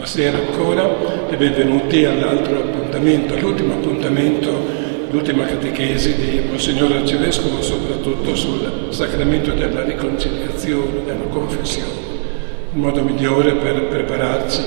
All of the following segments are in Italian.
Buonasera ancora e benvenuti all'altro appuntamento, all'ultimo appuntamento, l'ultima catechesi di Monsignor Arcivescovo, soprattutto sul sacramento della riconciliazione, della confessione, il modo migliore per prepararci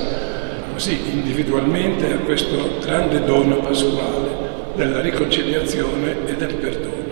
così individualmente a questo grande dono pasquale della riconciliazione e del perdono.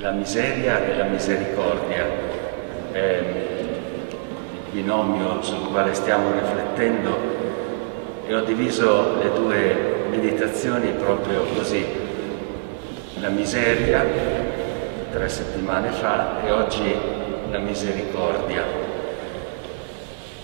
La miseria e la misericordia è il binomio sul quale stiamo riflettendo e ho diviso le due meditazioni proprio così. La miseria tre settimane fa e oggi la misericordia.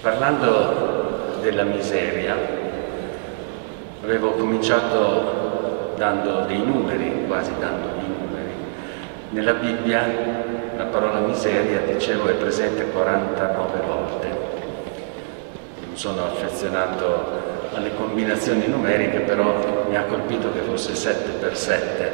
Parlando della miseria, avevo cominciato dando dei numeri, quasi dando dei numeri nella Bibbia la parola miseria, dicevo, è presente 49 volte. Non sono affezionato alle combinazioni numeriche, però mi ha colpito che fosse 7 per 7,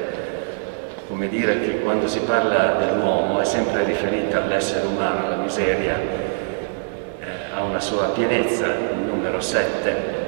come dire che quando si parla dell'uomo è sempre riferita all'essere umano, la miseria eh, ha una sua pienezza, il numero 7.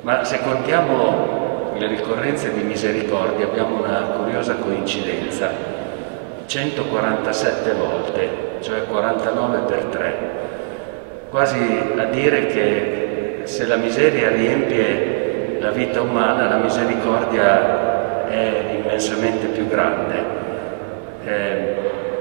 Ma se contiamo le ricorrenze di misericordia abbiamo una curiosa coincidenza, 147 volte, cioè 49 per 3, quasi a dire che se la miseria riempie la vita umana, la misericordia è immensamente più grande, è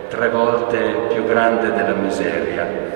tre volte più grande della miseria.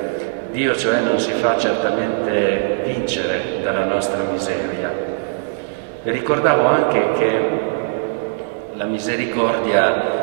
Dio cioè non si fa certamente vincere dalla nostra miseria, ricordavo anche che la misericordia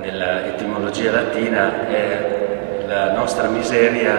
nella etimologia latina è la nostra miseria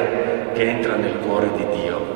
che entra nel cuore di Dio.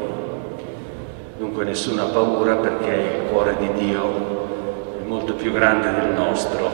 Dunque nessuna paura perché il cuore di Dio è molto più grande del nostro,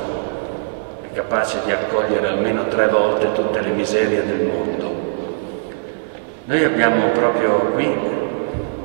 è capace di accogliere almeno tre volte tutte le miserie del mondo. Noi abbiamo proprio qui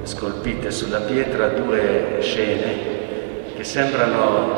scolpite sulla pietra due scene che sembrano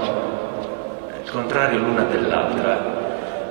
il contrario l'una dell'altra.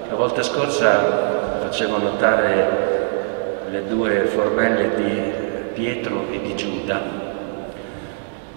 La volta scorsa facevo notare le due formelle di Pietro e di Giuda,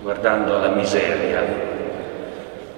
guardando alla miseria,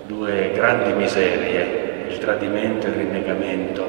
due grandi miserie, il tradimento e il rinnegamento.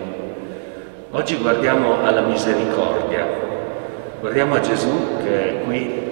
Oggi guardiamo alla misericordia, guardiamo a Gesù che qui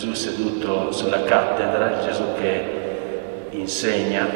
Gesù seduto sulla cattedra, Gesù che insegna,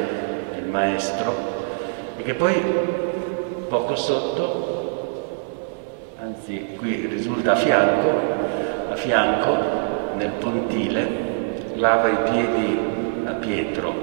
il Maestro, e che poi poco sotto, anzi qui risulta a fianco, a fianco nel pontile, lava i piedi a Pietro.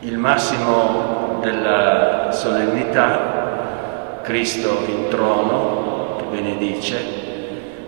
Il massimo della solennità, Cristo in trono, che benedice,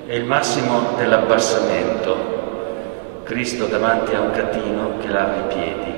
è il massimo dell'abbassamento, Cristo davanti a un catino che lava i piedi.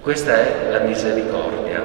Questa è la misericordia.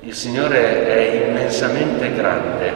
Il Signore è immensamente grande,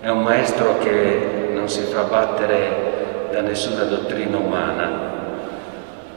è un maestro che non si fa battere da nessuna dottrina umana,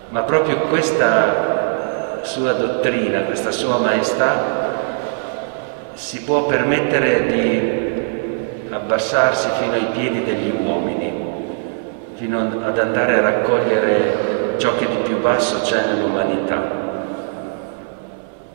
ma proprio questa sua dottrina, questa sua maestà si può permettere di abbassarsi fino ai piedi degli uomini, fino ad andare a raccogliere ciò che di più basso c'è nell'umanità.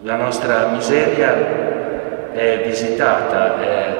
La nostra miseria è visitata, è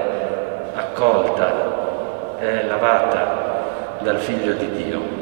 accolta, è lavata dal Figlio di Dio.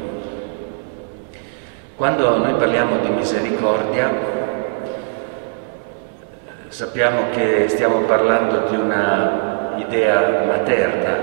Quando noi parliamo di misericordia, sappiamo che stiamo parlando di una idea materna.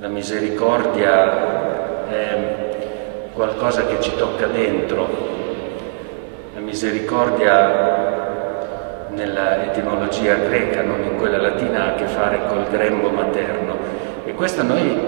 La misericordia è qualcosa che ci tocca dentro. La misericordia nella etimologia greca, non in quella latina, ha a che fare col grembo materno. E questo noi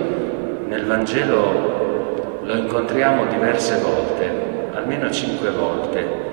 nel Vangelo lo incontriamo diverse volte, almeno cinque volte.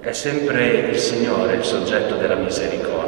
È sempre il Signore il soggetto della misericordia.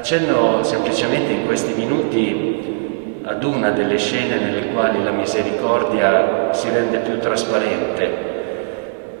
Accenno semplicemente in questi minuti ad una delle scene nelle quali la misericordia si rende più trasparente,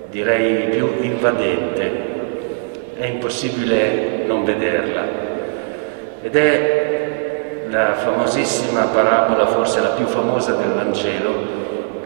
direi più invadente. È impossibile non vederla. Ed è la famosissima parabola, forse la più famosa del Vangelo,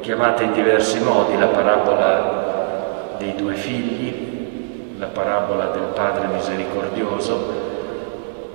chiamata in diversi modi la parabola dei due figli, la parabola del padre misericordioso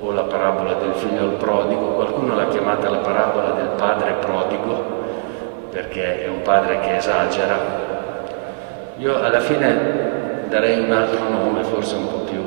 o la parabola del figlio prodigo, qualcuno l'ha chiamata la parabola del padre prodigo perché è un padre che esagera. Io alla fine darei un altro nome, forse un po' più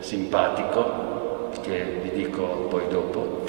simpatico, che vi dico poi dopo,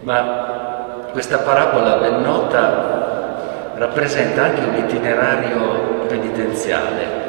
ma questa parabola ben nota rappresenta anche un itinerario penitenziale.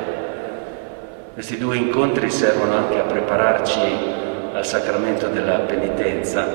Questi due incontri servono anche a prepararci al sacramento della penitenza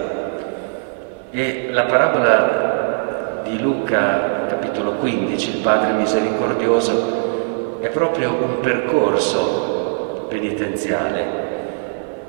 e la parabola di Luca capitolo 15, il Padre misericordioso, è proprio un percorso penitenziale.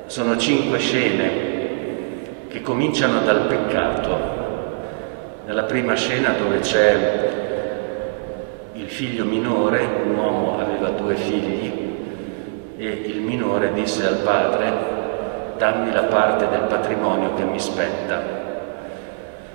Sono cinque scene che cominciano dal peccato. Nella prima scena dove c'è il figlio minore, un uomo aveva due figli e il minore disse al padre dammi la parte del patrimonio che mi spetta.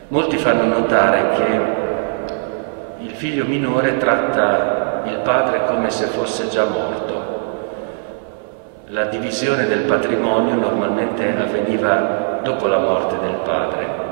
Molti fanno notare che il figlio minore tratta il padre come se fosse già morto. La divisione del patrimonio normalmente avveniva dopo la morte del padre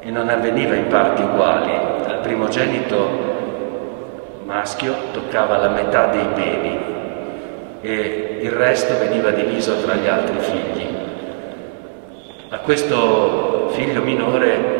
e non avveniva in parti uguali. Al primogenito maschio toccava la metà dei beni e il resto veniva diviso tra gli altri figli. A questo figlio minore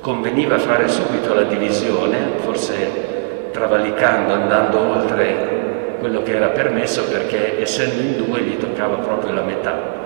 conveniva fare subito la divisione, forse travalicando, andando oltre quello che era permesso perché essendo in due gli toccava proprio la metà.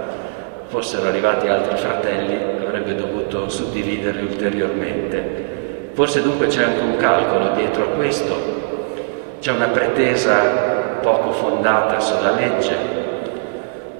Fossero arrivati altri fratelli, avrebbe dovuto suddividerli ulteriormente. Forse dunque c'è anche un calcolo dietro a questo, c'è una pretesa poco fondata sulla legge,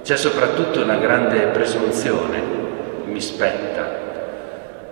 c'è soprattutto una grande presunzione, mi spetta,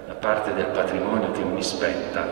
la parte del patrimonio che mi spetta,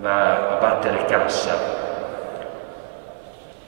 va a battere cassa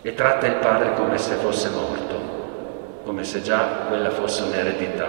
e tratta il padre come se fosse morto, come se già quella fosse un'eredità.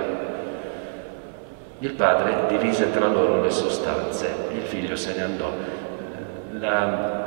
Il padre divise tra loro le sostanze, il figlio se ne andò. La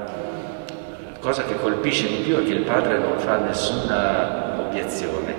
cosa che colpisce di più è che il padre non fa nessuna obiezione,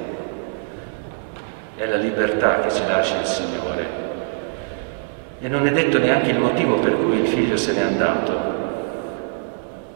è la libertà che ci lascia il Signore. E non è detto neanche il motivo per cui il figlio se n'è andato.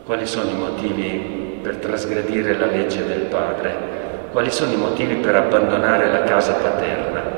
Quali sono i motivi per trasgredire la legge del padre? Quali sono i motivi per abbandonare la casa paterna?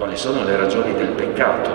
quali sono le ragioni del peccato.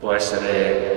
Può essere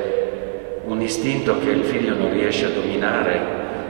un istinto che il figlio non riesce a dominare,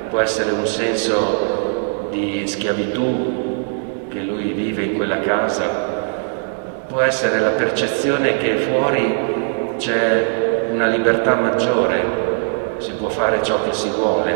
può essere un senso di schiavitù che lui vive in quella casa, può essere la percezione che fuori c'è una libertà maggiore, si può fare ciò che si vuole,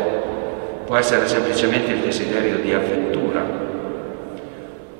può essere semplicemente il desiderio di avventura.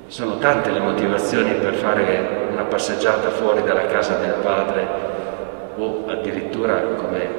Sono tante le motivazioni per fare una passeggiata fuori dalla casa del padre o addirittura, come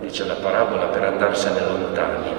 dice la parabola, per andarsene lontani.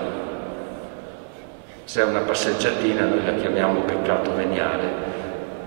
Se è una passeggiatina noi la chiamiamo peccato veniale,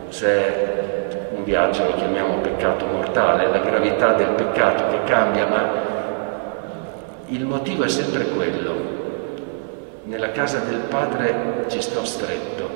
se è un viaggio lo chiamiamo peccato mortale, la gravità del peccato che cambia, ma il motivo è sempre quello. Nella casa del padre ci sto stretto,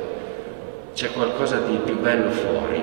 c'è qualcosa di più bello fuori.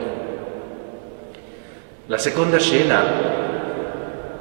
La seconda scena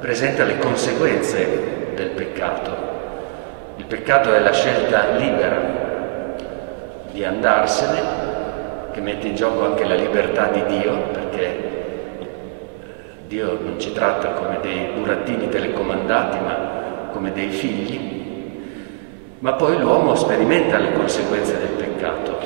presenta le conseguenze del peccato. Il peccato è la scelta libera di andarsene, che mette in gioco anche la libertà di Dio, perché Dio non ci tratta come dei burattini telecomandati, ma come dei figli. Ma poi l'uomo sperimenta le conseguenze del peccato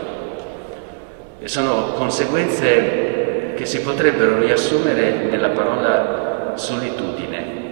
e sono conseguenze che si potrebbero riassumere nella parola solitudine.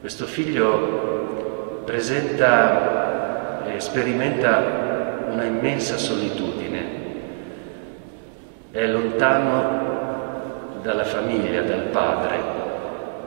Questo figlio presenta e sperimenta una immensa solitudine, è lontano dalla famiglia, dal padre,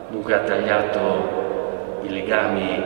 dunque ha tagliato i legami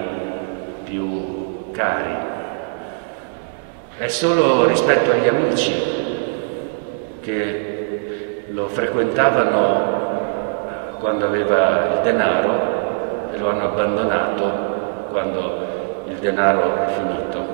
più cari. È solo rispetto agli amici che lo frequentavano quando aveva il denaro e lo hanno abbandonato quando il denaro è finito.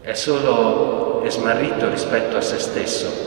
È solo è smarrito rispetto a se stesso.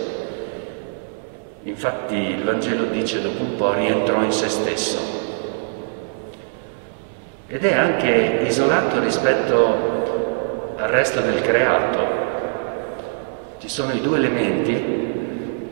Infatti il Vangelo dice dopo un po' rientrò in se stesso. Ed è anche isolato rispetto al resto del creato. Ci sono i due elementi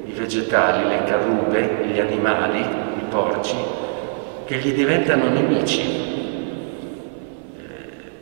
i vegetali, le carrube, gli animali, i porci, che gli diventano nemici.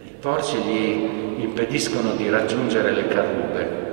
I porci gli impediscono di raggiungere le carrube.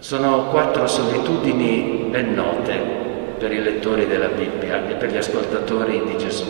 Sono quattro solitudini ben note per i lettori della Bibbia e per gli ascoltatori di Gesù,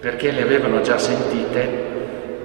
perché le avevano già sentite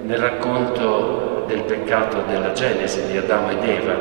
nel racconto del peccato della Genesi di Adamo ed Eva,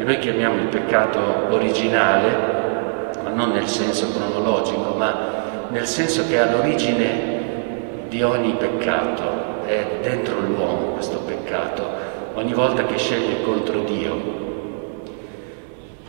che noi chiamiamo il peccato originale, ma non nel senso cronologico, ma nel senso che ha l'origine di ogni peccato, è dentro l'uomo questo peccato, ogni volta che sceglie contro Dio.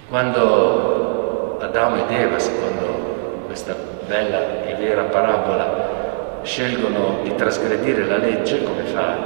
Quando Adamo ed Eva, secondo questa bella e vera parabola, scelgono di trasgredire la legge, come fa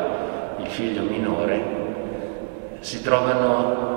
il figlio minore, si trovano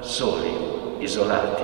soli, isolati,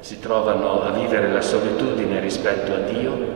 si trovano a vivere la solitudine rispetto a Dio,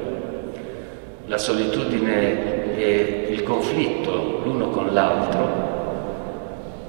la solitudine e il conflitto l'uno con l'altro,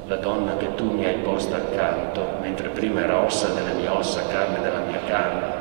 la donna che tu mi hai posta accanto, mentre prima era ossa delle mie ossa, carne della mia carne.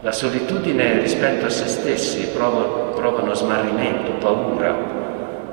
La solitudine rispetto a se stessi, provano, provano smarrimento, paura,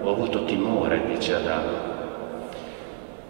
ho avuto timore, dice Adamo.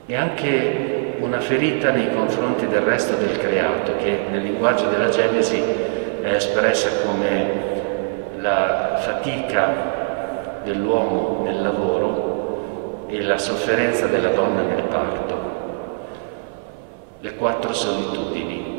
E anche una ferita nei confronti del resto del creato, che nel linguaggio della Genesi è espressa come la fatica dell'uomo nel lavoro e la sofferenza della donna nel parto. Le quattro solitudini.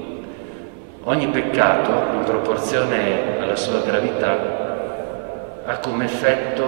Ogni peccato, in proporzione alla sua gravità, ha come effetto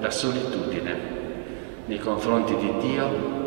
la solitudine nei confronti di Dio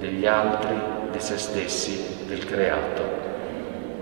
degli altri, di se stessi, del creato.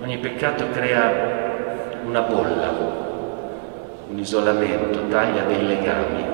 Ogni peccato crea una bolla, un isolamento, taglia dei legami.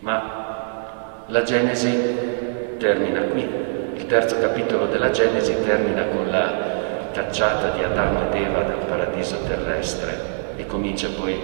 Ma la Genesi termina qui. Il terzo capitolo della Genesi termina con la cacciata di Adamo ed Eva dal paradiso terrestre e comincia poi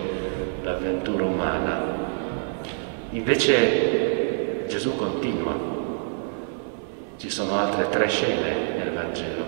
l'avventura umana. Invece Gesù continua. Ci sono altre tre scene nel Vangelo,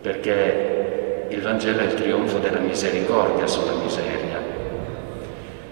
perché il Vangelo è il trionfo della misericordia sulla miseria.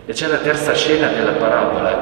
E c'è la terza scena della parabola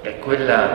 che è quella,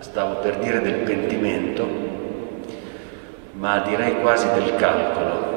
stavo per dire del pentimento, ma direi quasi del calcolo,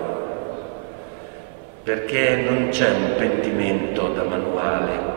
perché non c'è un pentimento da manuale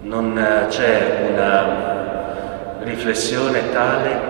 non c'è una riflessione tale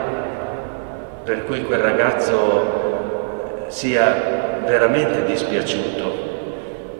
per cui quel ragazzo sia veramente dispiaciuto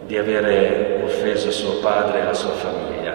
di avere offeso suo padre e la sua famiglia.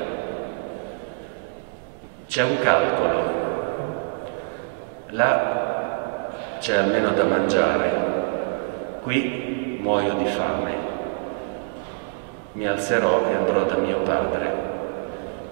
C'è un calcolo, là c'è almeno da mangiare, qui muoio di fame, mi alzerò e andrò da mio padre.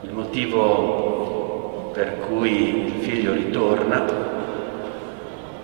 Il motivo per cui il figlio ritorna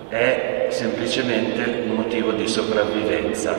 è semplicemente un motivo di sopravvivenza,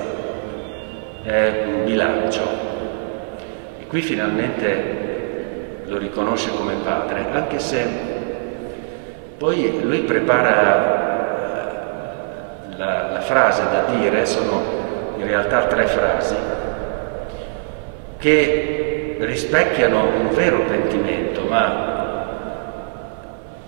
è un bilancio. E qui finalmente lo riconosce come padre, anche se poi lui prepara la, la frase da dire, sono in realtà tre frasi, che rispecchiano un vero pentimento, ma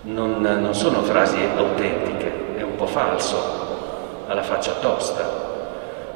non, non sono frasi autentiche, è un po' falso, alla faccia tosta.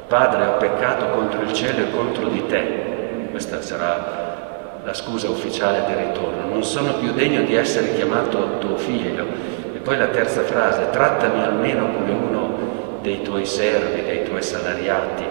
Padre, ho peccato contro il cielo e contro di te. Questa sarà la scusa ufficiale del ritorno. Non sono più degno di essere chiamato tuo figlio. E poi la terza frase, trattami almeno come uno dei tuoi servi, dei tuoi salariati.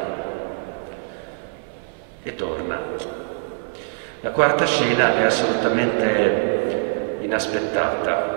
E torna. La quarta scena è assolutamente inaspettata.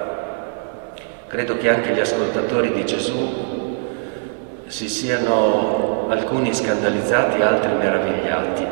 Credo che anche gli ascoltatori di Gesù si siano alcuni scandalizzati, altri meravigliati.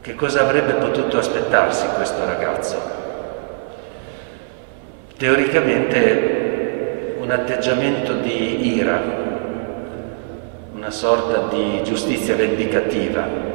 Che cosa avrebbe potuto aspettarsi questo ragazzo? teoricamente un atteggiamento di ira, una sorta di giustizia vendicativa.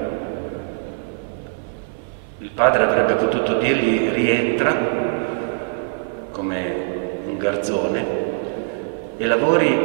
Il padre avrebbe potuto dirgli rientra come un garzone e lavori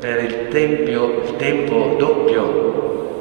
per il, tempio, il tempo doppio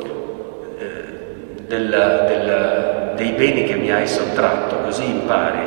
eh, della, della, dei beni che mi hai sottratto, così impari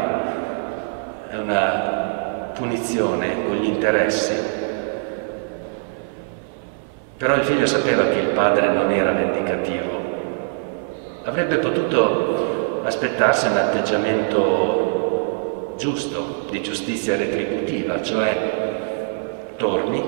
è una punizione con gli interessi. Però il figlio sapeva che il padre non era vendicativo. Avrebbe potuto aspettarsi un atteggiamento giusto, di giustizia retributiva, cioè torni,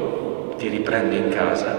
ti riprendo in casa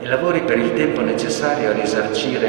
e lavori per il tempo necessario a risarcire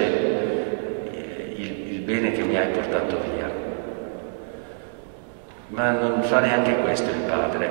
il, il bene che mi hai portato via ma non fa neanche questo il padre.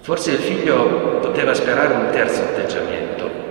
Forse il figlio poteva sperare un terzo atteggiamento.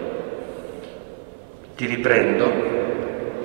Ti riprendo,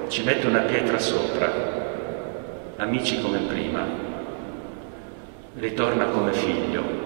ci metto una pietra sopra, amici come prima, ritorna come figlio.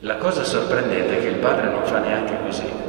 La cosa sorprendente è che il padre non fa neanche così.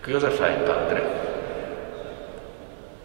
Cosa fa il padre?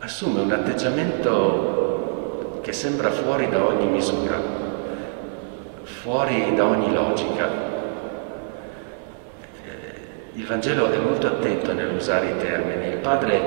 assume un atteggiamento che sembra fuori da ogni misura, fuori da ogni logica. Eh, il Vangelo è molto attento nell'usare i termini. Il padre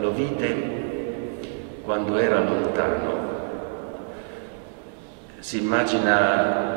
lo vide quando era lontano. Si immagina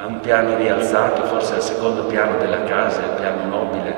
a un piano rialzato, forse al secondo piano della casa, il piano nobile,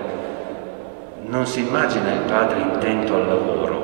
non si immagina il padre intento al lavoro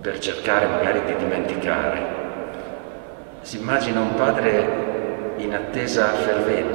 per cercare magari di dimenticare, si immagina un padre in attesa fervente.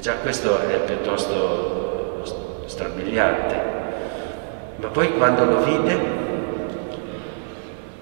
E già questo è piuttosto strabiliante. Ma poi quando lo vide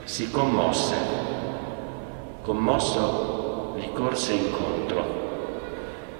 si commosse, commosso gli corse incontro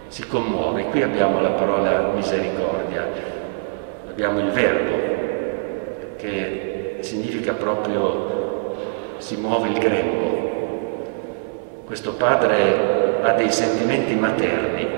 si commuove. Qui abbiamo la parola misericordia, abbiamo il verbo che significa proprio si muove il grembo. Questo padre ha dei sentimenti materni.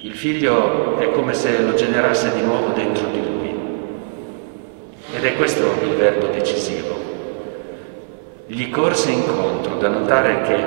Il figlio è come se lo generasse di nuovo dentro di lui. Ed è questo il verbo decisivo. Gli corse incontro, da notare che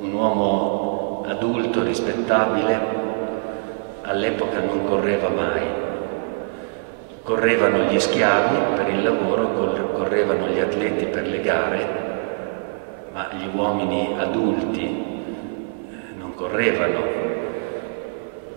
un uomo adulto, rispettabile, all'epoca non correva mai. Correvano gli schiavi per il lavoro, correvano gli atleti per le gare, ma gli uomini adulti eh, non correvano.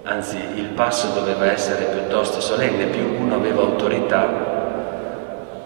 Anzi, il passo doveva essere piuttosto solenne, più uno aveva autorità,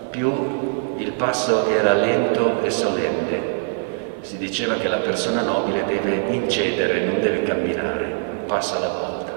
più il passo era lento e solenne si diceva che la persona nobile deve incedere, non deve camminare, un passo alla volta.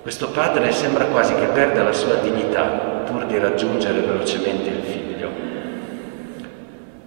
Questo padre sembra quasi che perda la sua dignità pur di raggiungere velocemente il figlio.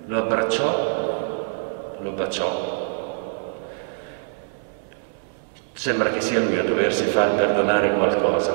Lo abbracciò, lo baciò. Sembra che sia lui a doversi far perdonare qualcosa.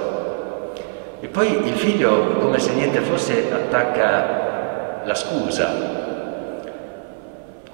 E poi il figlio, come se niente fosse, attacca la scusa,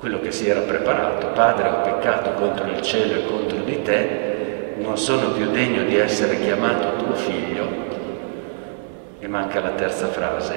quello che si era preparato, Padre ho peccato contro il cielo e contro di te, non sono più degno di essere chiamato tuo figlio, e manca la terza frase.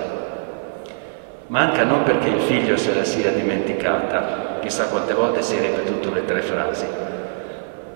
Manca non perché il figlio se la sia dimenticata, chissà quante volte si è ripetuto le tre frasi,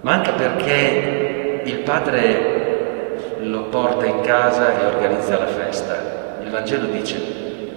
manca perché il padre lo porta in casa e organizza la festa. Il Vangelo dice,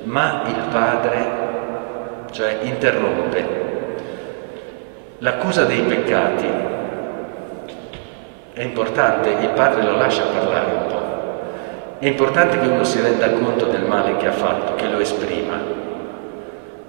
ma il padre cioè interrompe. L'accusa dei peccati è importante, il padre lo lascia parlare un po'. È importante che uno si renda conto del male che ha fatto, che lo esprima.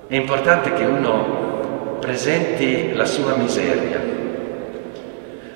È importante che uno presenti la sua miseria.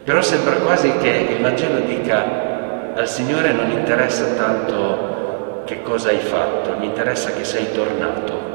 Però sembra quasi che il Vangelo dica al Signore non interessa tanto che cosa hai fatto, mi interessa che sei tornato.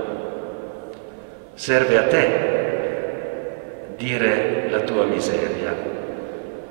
Serve a te dire la tua miseria.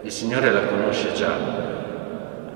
Il Signore la conosce già.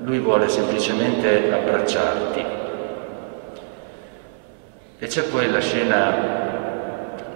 Lui vuole semplicemente abbracciarti. E c'è poi la scena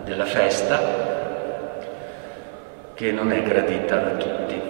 della festa che non è gradita da tutti.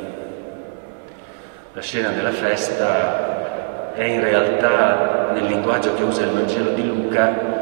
La scena della festa è in realtà, nel linguaggio che usa il Vangelo di Luca,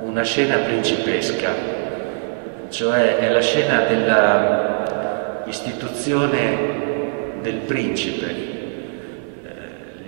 una scena principesca, cioè è la scena dell'istituzione del principe. Eh,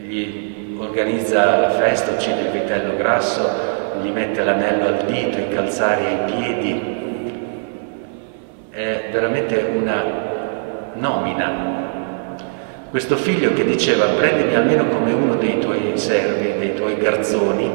gli organizza la festa, uccide il vitello grasso, gli mette l'anello al dito, i calzari ai piedi. È veramente una nomina. Questo figlio che diceva prendimi almeno come uno dei tuoi servi, dei tuoi garzoni,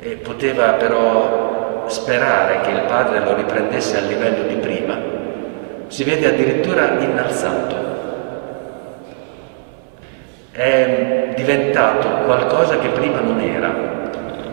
e poteva però sperare che il padre lo riprendesse al livello di prima, si vede addirittura innalzato. È diventato qualcosa che prima non era.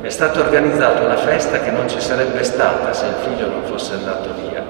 È stata organizzata una festa che non ci sarebbe stata se il figlio non fosse andato via.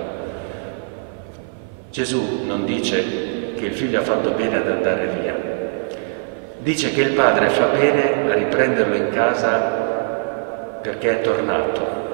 Gesù non dice che il figlio ha fatto bene ad andare via, dice che il padre fa bene a riprenderlo in casa perché è tornato.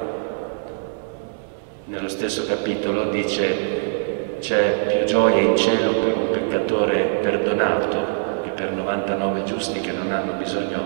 Nello stesso capitolo dice c'è più gioia in cielo per un peccatore perdonato che per 99 giusti che non hanno bisogno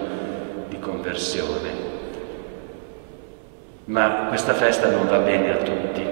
di conversione. Ma questa festa non va bene a tutti.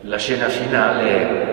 La scena finale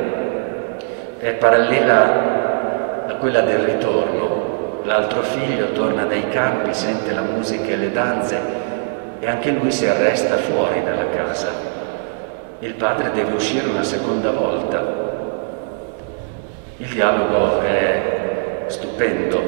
è parallela a quella del ritorno. L'altro figlio torna dai campi, sente la musica e le danze e anche lui si arresta fuori dalla casa il padre deve uscire una seconda volta. Il dialogo è stupendo.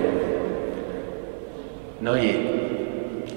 Noi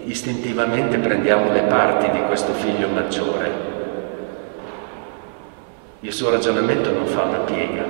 istintivamente prendiamo le parti di questo figlio maggiore. Il suo ragionamento non fa una piega.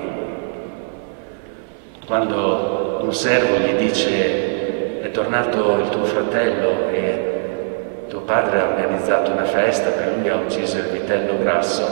Quando un servo gli dice è tornato il tuo fratello e tuo padre ha organizzato una festa, per lui ha ucciso il vitello grasso,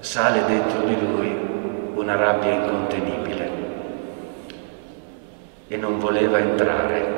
sale dentro di lui una rabbia incontenibile e non voleva entrare.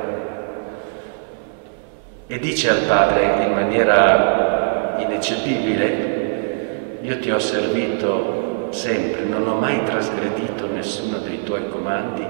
E dice al padre in maniera ineccepibile, io ti ho servito sempre, non ho mai trasgredito nessuno dei tuoi comandi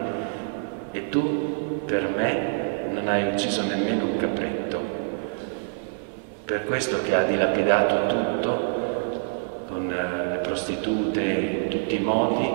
e tu per me non hai ucciso nemmeno un capretto. Per questo che ha dilapidato tutto, con eh, le prostitute in tutti i modi,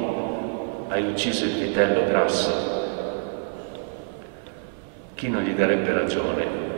hai ucciso il vitello grasso. Chi non gli darebbe ragione?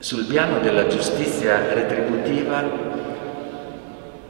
Sul piano della giustizia retributiva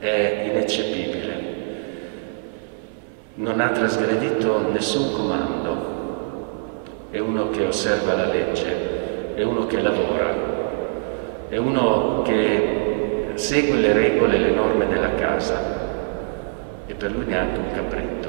è ineccepibile. Non ha trasgredito nessun comando, è uno che osserva la legge, è uno che lavora, è uno che segue le regole e le norme della casa e per lui neanche un capretto.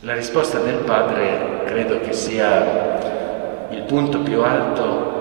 La risposta del padre credo che sia il punto più alto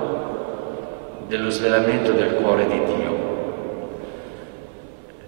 dello svelamento del cuore di Dio.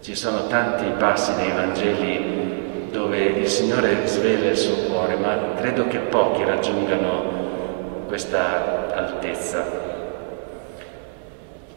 Ci sono tanti passi nei Vangeli dove il Signore svela il suo cuore, ma credo che pochi raggiungano questa altezza.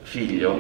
Figlio,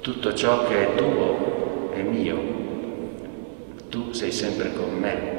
tutto ciò che è tuo è mio, tu sei sempre con me.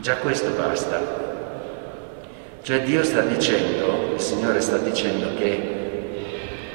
Già questo basta. Cioè Dio sta dicendo, il Signore sta dicendo che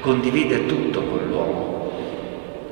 condivide tutto con l'uomo.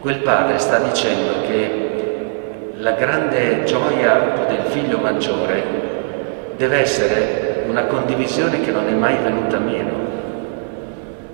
Quel padre sta dicendo che la grande gioia del figlio maggiore deve essere una condivisione che non è mai venuta meno.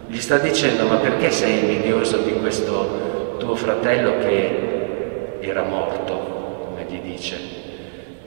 Gli sta dicendo ma perché sei invidioso di questo tuo fratello che era morto, come gli dice,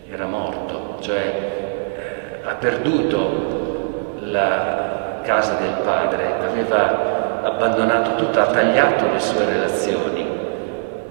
era morto, cioè eh, ha perduto la casa del padre, aveva abbandonato tutto, ha tagliato le sue relazioni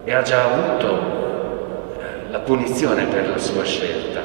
e ha già avuto eh, la punizione per la sua scelta.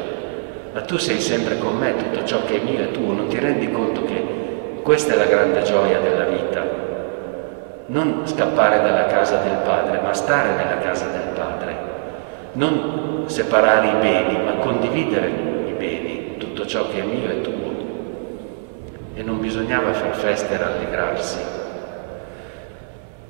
Ma tu sei sempre con me, tutto ciò che è mio è tuo, non ti rendi conto che questa è la grande gioia della vita. Non scappare dalla casa del Padre, ma stare nella casa del Padre. Non separare i beni, ma condividere. Ciò che è mio è tuo. E non bisognava far festa e rallegrarsi.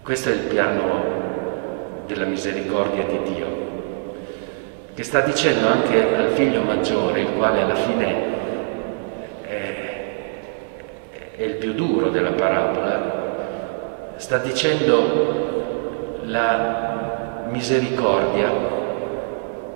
Questo è il piano della misericordia di Dio, che sta dicendo anche al figlio maggiore, il quale alla fine è il più duro della parabola, sta dicendo la misericordia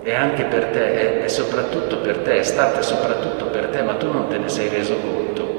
è anche per te, è, è soprattutto per te, è stata soprattutto per te, ma tu non te ne sei reso conto.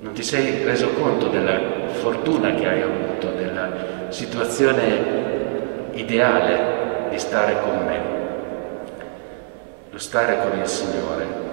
Non ti sei reso conto della fortuna che hai avuto, della situazione ideale di stare con me, lo stare con il Signore.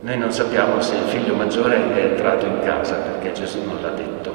Noi non sappiamo se il figlio maggiore è entrato in casa perché Gesù non l'ha detto.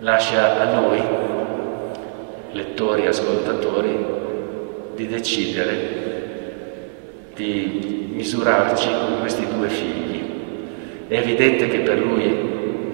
Lascia a noi, lettori ascoltatori, di decidere di misurarci con questi due figli. È evidente che per lui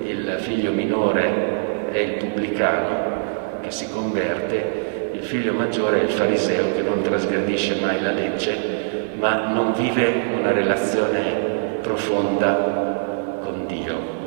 il figlio minore è il pubblicano che si converte, il figlio maggiore è il fariseo che non trasgredisce mai la legge ma non vive una relazione profonda con Dio.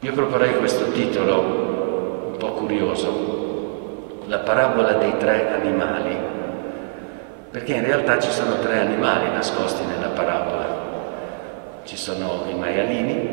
Io proporrei questo titolo un po' curioso, la parabola dei tre animali, perché in realtà ci sono tre animali nascosti nella parabola. Ci sono i maialini,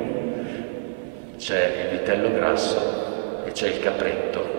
c'è il vitello grasso e c'è il capretto,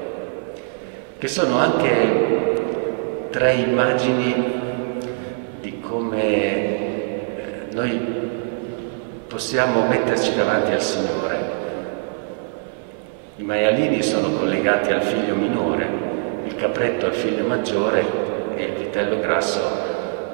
che sono anche tre immagini di come eh, noi possiamo metterci davanti al Signore. I maialini sono collegati al figlio minore, capretto al figlio maggiore e il vitello grasso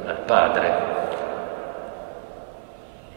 al padre.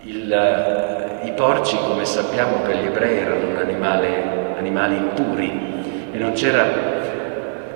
Il, I porci, come sappiamo, per gli ebrei erano animale, animali impuri e non c'era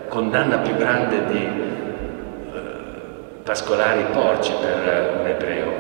condanna più grande di pascolare i porci per un ebreo,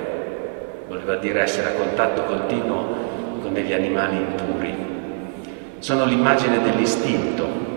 voleva dire essere a contatto continuo con degli animali impuri. Sono l'immagine dell'istinto,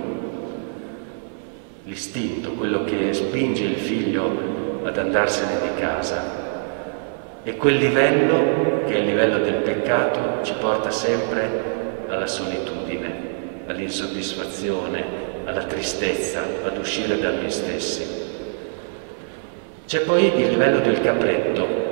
l'istinto, quello che spinge il figlio ad andarsene di casa. E quel livello, che è il livello del peccato, ci porta sempre alla solitudine, all'insoddisfazione, alla tristezza, ad uscire da noi stessi. C'è poi il livello del capretto,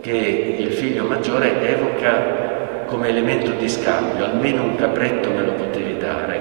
che il figlio maggiore evoca come elemento di scambio, almeno un capretto me lo potevi dare.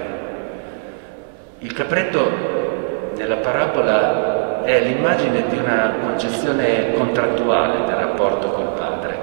Il capretto nella parabola è l'immagine di una concezione contrattuale del rapporto col padre.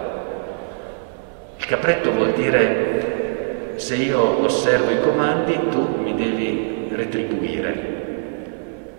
Il capretto vuol dire se io osservo i comandi tu mi devi retribuire.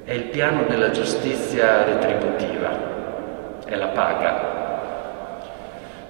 È il piano della giustizia retributiva, è la paga.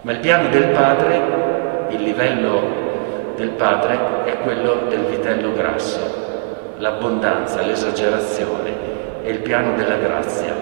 Ma il piano del padre, il livello del padre è quello del vitello grasso, l'abbondanza, l'esagerazione, è il piano della grazia.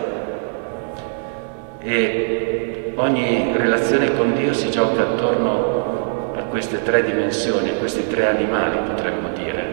E ogni relazione con Dio si gioca attorno a queste tre dimensioni, a questi tre animali potremmo dire,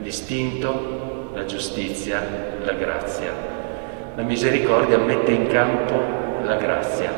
l'istinto, la giustizia, la grazia. La misericordia mette in campo la grazia,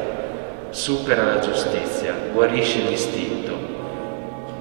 supera la giustizia, guarisce l'istinto.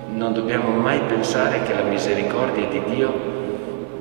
Non dobbiamo mai pensare che la misericordia di Dio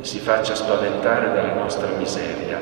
si faccia spaventare dalla nostra miseria.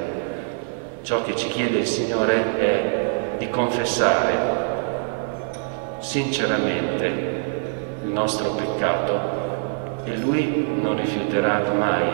Ciò che ci chiede il Signore è di confessare sinceramente il nostro peccato e Lui non rifiuterà mai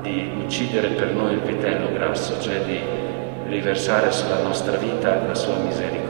di uccidere per noi il vitello grasso, cioè di riversare sulla nostra vita la sua misericordia.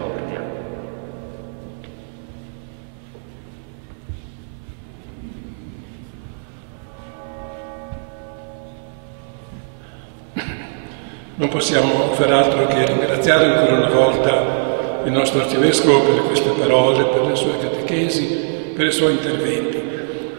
Non possiamo far altro che ringraziare ancora una volta il nostro arcivescovo per queste parole, per le sue catechesi, per i suoi interventi.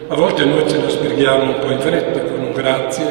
A volte noi ce la spieghiamo un po' in fretta con un grazie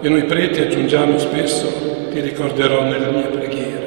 e noi preti aggiungiamo spesso ti ricorderò nella mia preghiera.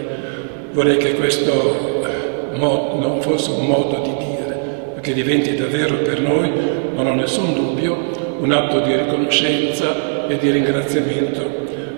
Vorrei che questo non fosse un modo di dire, ma che diventi davvero per noi, non ho nessun dubbio, un atto di riconoscenza e di ringraziamento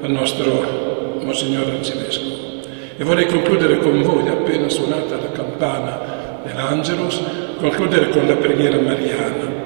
al nostro Monsignor Arcivescovo. E vorrei concludere con voi, appena suonata la campana dell'Angelus, concludere con la preghiera mariana.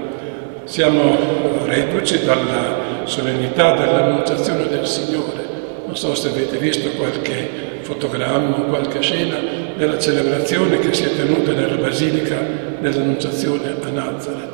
Siamo reduci dalla solennità dell'annunciazione del Signore. Non so se avete visto qualche fotogramma qualche scena della celebrazione che si è tenuta nella Basilica dell'Annunciazione a Nazareth.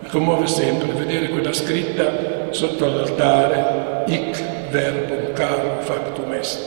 Mi commuove sempre vedere quella scritta sotto l'altare, Ic verbum caro factum est.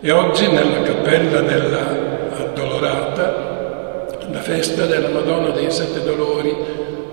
E oggi nella cappella della Addolorata, la festa della Madonna dei Sette Dolori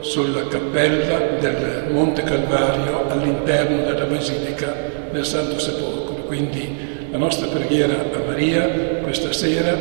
sulla cappella del Monte Calvario all'interno della Basilica del Santo Sepolcro. Quindi la nostra preghiera a Maria questa sera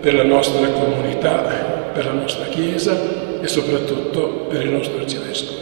per la nostra comunità, per la nostra Chiesa e soprattutto per il nostro Arcivescovo.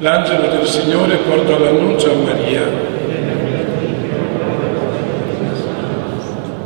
L'angelo del Signore porta l'annuncio a Maria.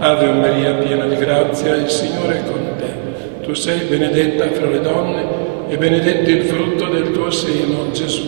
Ave Maria, piena di grazia, il Signore è con te. Tu sei benedetta fra le donne e benedetto il frutto del tuo seno, Gesù.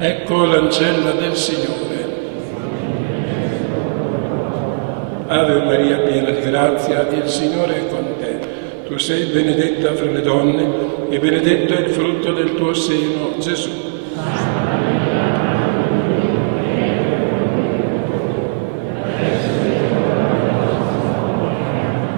Ecco l'ancella del Signore. Ave Maria, piena di grazia, il Signore è con te. Tu sei benedetta fra le donne e benedetto è il frutto del tuo seno, Gesù.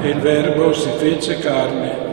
E il Verbo si fece carne.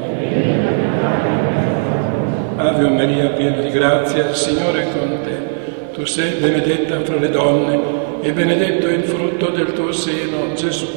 Ave Maria, piena di grazia, il Signore è con te. Tu sei benedetta fra le donne e benedetto è il frutto del tuo seno, Gesù.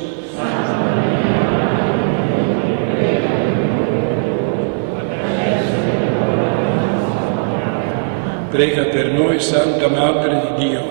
Prega per noi, Santa Madre di Dio.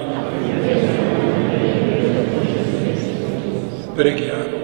Preghiamo.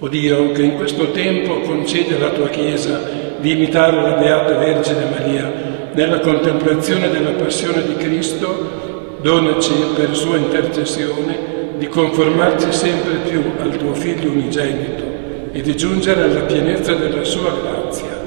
O Dio, che in questo tempo concede alla tua Chiesa di imitare la Beata Vergine Maria, nella contemplazione della passione di Cristo, donaci per sua intercessione di conformarci sempre più al tuo Figlio unigenito e di giungere alla pienezza della sua grazia.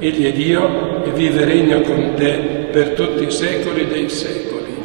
Egli è Dio e vive e regna con te per tutti i secoli dei secoli.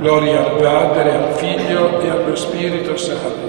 Gloria al Padre, al Figlio e allo Spirito Santo.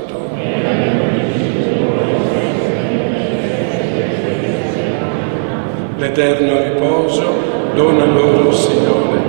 l'eterno riposo, dona loro, Signore,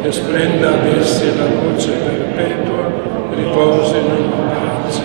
e splenda ad essi la luce perpetua, riposino in pace.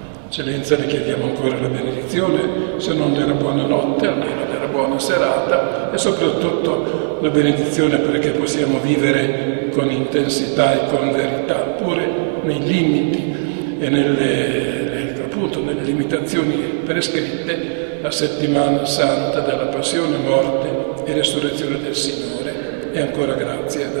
Eccellenza, le chiediamo ancora la benedizione, se non della buonanotte, almeno della buona serata e soprattutto la benedizione perché possiamo vivere con intensità e con verità, pure nei limiti e nelle, appunto, nelle limitazioni prescritte la settimana santa della passione, morte e resurrezione del Signore e ancora grazie da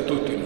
tutti noi.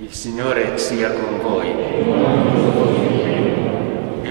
Il Signore sia con voi.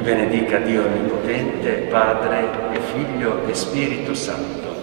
Benedica Dio Onnipotente, Padre e Figlio e Spirito Santo.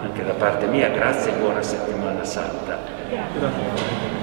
Anche da parte mia, grazie e buona settimana santa. Grazie.